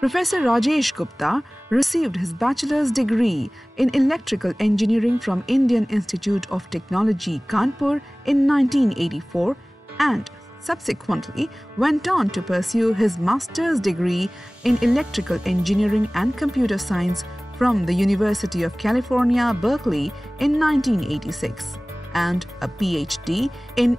Professor Rajesh Gupta received his bachelor's degree in electrical engineering from Indian Institute of Technology, Kanpur in 1984 and subsequently went on to pursue his master's degree in electrical engineering and computer science from the University of California, Berkeley in 1986 and a PhD in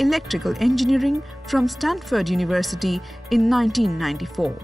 electrical engineering from Stanford University in 1994.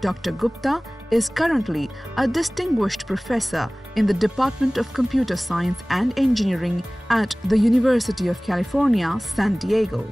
Dr. Gupta is currently a distinguished professor in the Department of Computer Science and Engineering at the University of California, San Diego.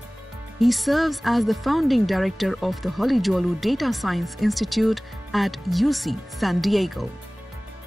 He serves as the founding director of the Halıcıoğlu Data Science Institute at UC San Diego.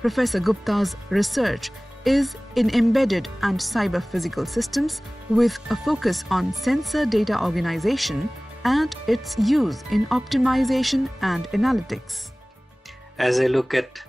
Professor Gupta's research is in embedded and cyber physical systems with a focus on sensor data organization and its use in optimization and analytics. As I look at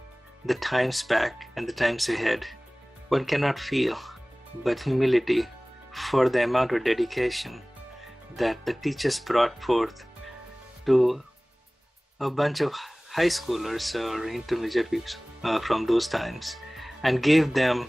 the times back and the times ahead, one cannot feel but humility for the amount of dedication that the teachers brought forth to a bunch of high schoolers or intermediate uh, from those times and gave them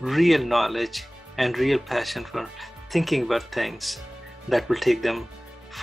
real knowledge and real passion for thinking about things that will take them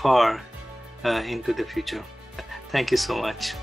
far uh, into the future. Thank you so much.